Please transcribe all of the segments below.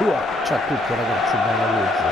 Ciao a tutti ragazzi, benvenuti.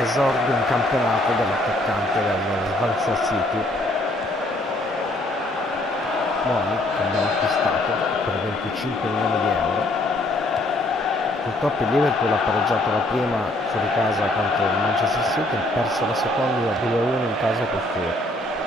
Esordio in campionato dell'attaccante del Swansea City. Moni, che abbiamo acquistato per 25 milioni di euro. Purtroppo il Liverpool ha pareggiato la prima fuori casa contro il Manchester City e ha perso la seconda 2-1 in casa col Fulham.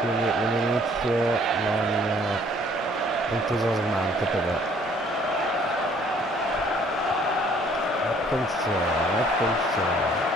Quindi un inizio non entusiasmante per attenzione attenzione.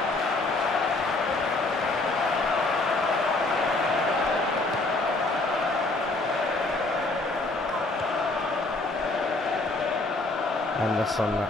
Anderson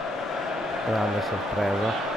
grande sorpresa.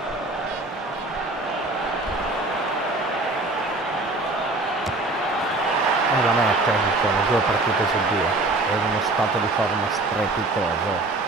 E la mette con due partite su due. È uno stato di forma strepitoso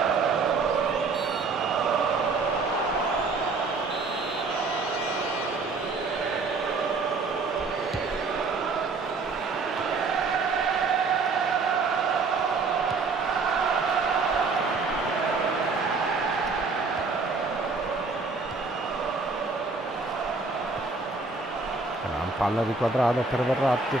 palla di quadrato per Verratti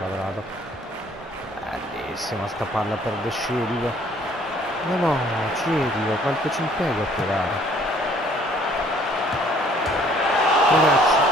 quadrato bellissima sta palla per De Sciglio no no Ciglio quanto ci impiega a tirare. Ragazzi.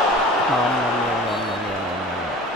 Mamma mia mamma mia mamma mia.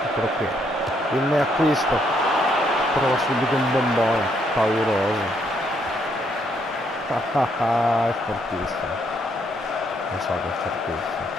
Eccolo il mio acquisto. Trova subito un bombone pauroso. Ah ah ah è fortissimo. Lo so che è fortissimo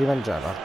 Steven Gerrard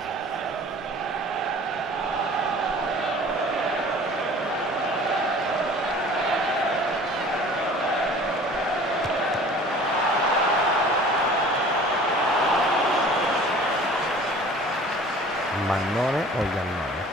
Mannone o Iannone?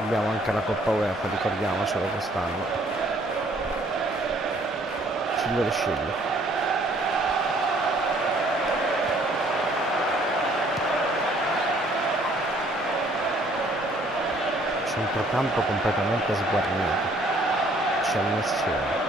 Abbiamo anche la Coppa UEFA ricordiamocelo quest'anno. Ciglio e centrocampo completamente sguarnito. C'è missione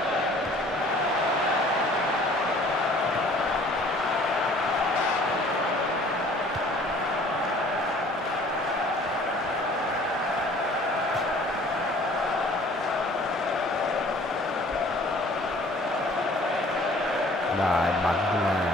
dai bug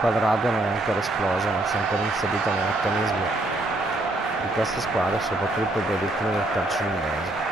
quadrato non è ancora esploso non si è ancora inserito nei meccanismi di questa squadra soprattutto dei ritmi del calcio inglese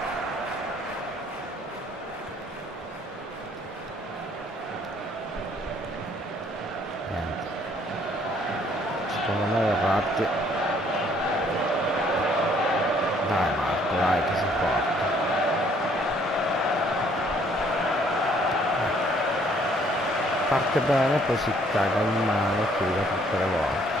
bene, poi si caga in mano e chiude tutte le volte.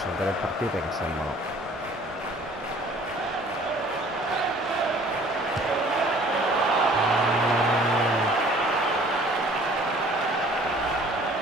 Sono delle partite che sembrano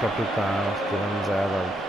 capitano Steven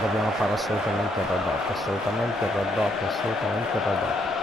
dobbiamo fare assolutamente raddoppio, assolutamente raddoppio, assolutamente raddoppio.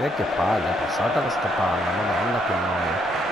E che palla, è passata questa palla, madonna che noia.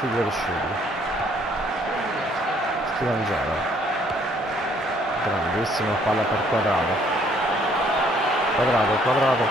Riscegli. Steven Gerrard. Grandissima palla per quadrato. Quadrato, quadrato.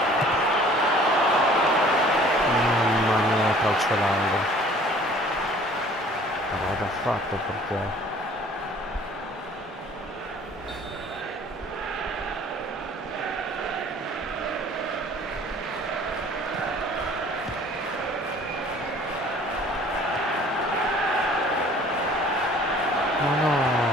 Mamma mia, calcio l'ha fatto perché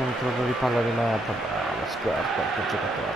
controllo di palla di merda. Bravo, scherzo, che giocatore.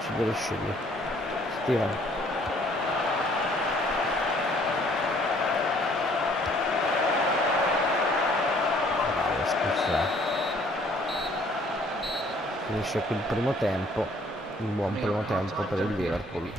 Ci deve scegliere. Steven. Finisce qui il primo tempo un buon primo tempo per il Liverpool.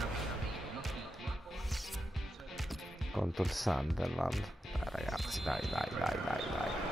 Contro il Sunderland. Eh, ragazzi dai dai dai dai dai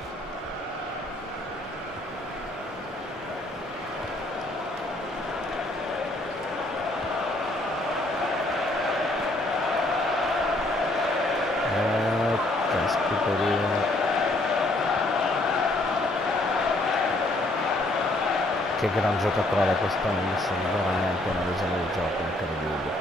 che gran giocatore questo Emerson veramente una visione di gioco incredibile.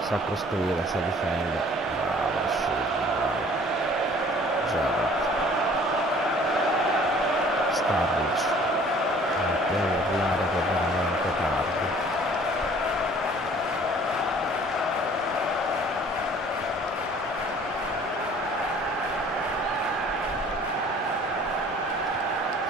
Sa costruire sa difendere. Schick bravo. Gerrard Starridge non può urlare che è veramente tardi.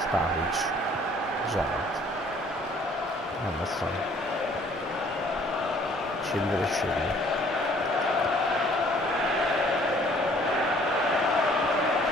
Starridge Gerrard Amazon scendere scendere.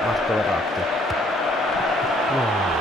Marco Verratti no.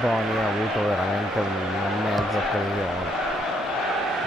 Boni ha avuto veramente una mezza occasione.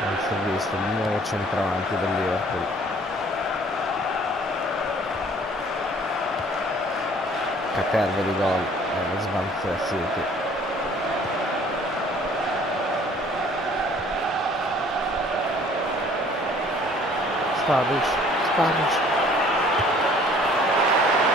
Non si è visto il nuovo centravanti del Liverpool caterva di gol nello Swansea City Stavic Stavic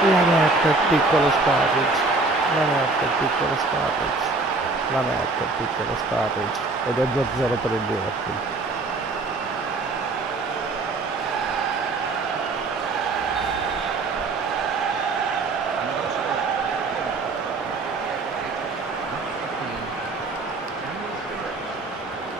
la mette il piccolo Stavic la mette il piccolo Stavic la mette il piccolo Stavic ed è 2-0 per il Liverpool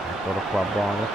eccolo qua buono.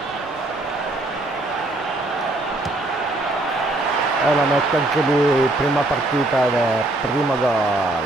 E la mette anche lui prima partita ed primo gol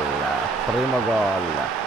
primo gol.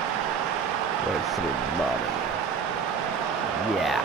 Wilfried Boni yeah.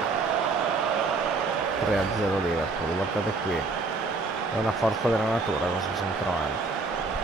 3 a 0 Liverpool guardate qui. È una forza della natura questo centravanti.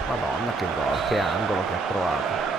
Madonna che gol che angolo che ha trovato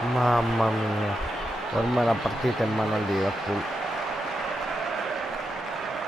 Mamma mia, ormai la partita è in mano al Liverpool.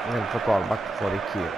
Dentro Colback, fuori chi?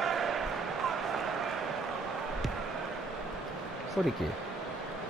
Fuori chi?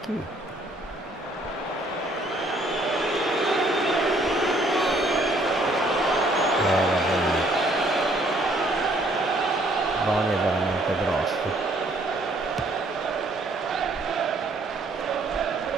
Chi? Eh, vabbè. Boni è veramente grosso.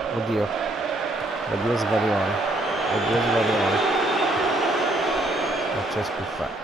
Oddio, Oddio svarione. Oddio svarione. Non c'è scuffetto.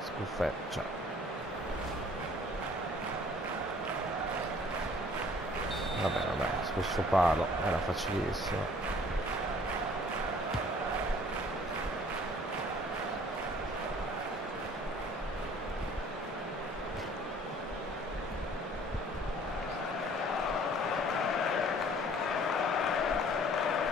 Scuffeccia. Vabbè, vabbè, scusso palo, era facilissimo.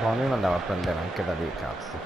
Boni mi andava a prendere anche da lì, cazzo.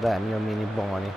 Dai, mio mini Boni.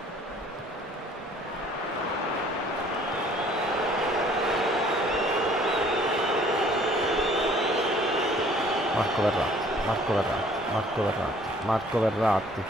Marco Verratti, Marco Verratti, Marco Verratti, Marco Verratti.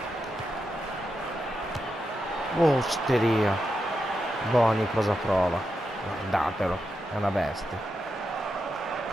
Osteria. Boni cosa prova? Guardatelo, è una bestia.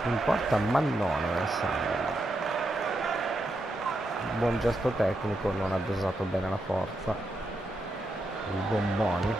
Non porta Mannone Alessandro buon gesto tecnico non ha dosato bene la forza. Il bomboni.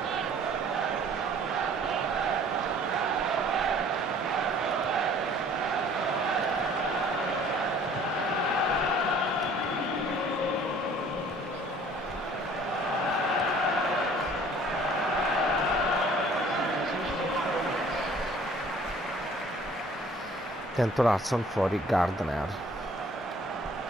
Tento Larson fuori Gardner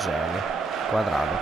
genio quadrato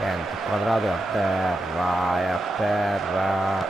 niente quadrato è a terra è a terra.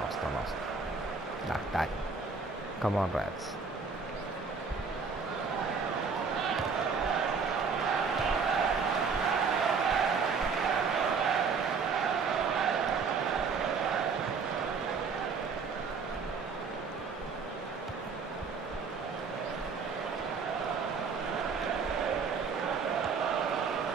Basta basta. Dai dai. Come on Reds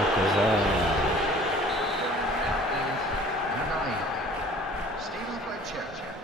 ma cos'è Stephen Francesca.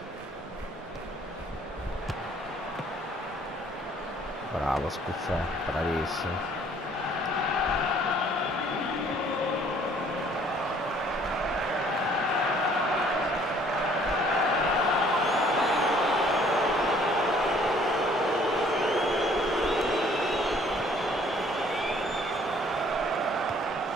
bravo Scuffè bravissimo.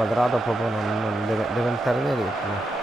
Quadrato proprio non, non deve, deve entrare nei ritmi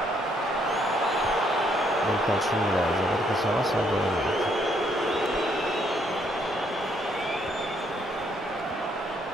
del calcio inglese perché sennò serve veramente.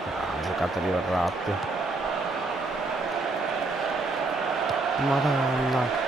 Ah, giocata di Verratti. Madonna.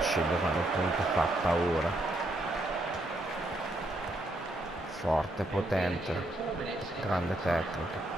Scende quando appunto fa paura. Forte, potente, grande tecnica.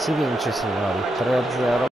Si vince signori. 3-0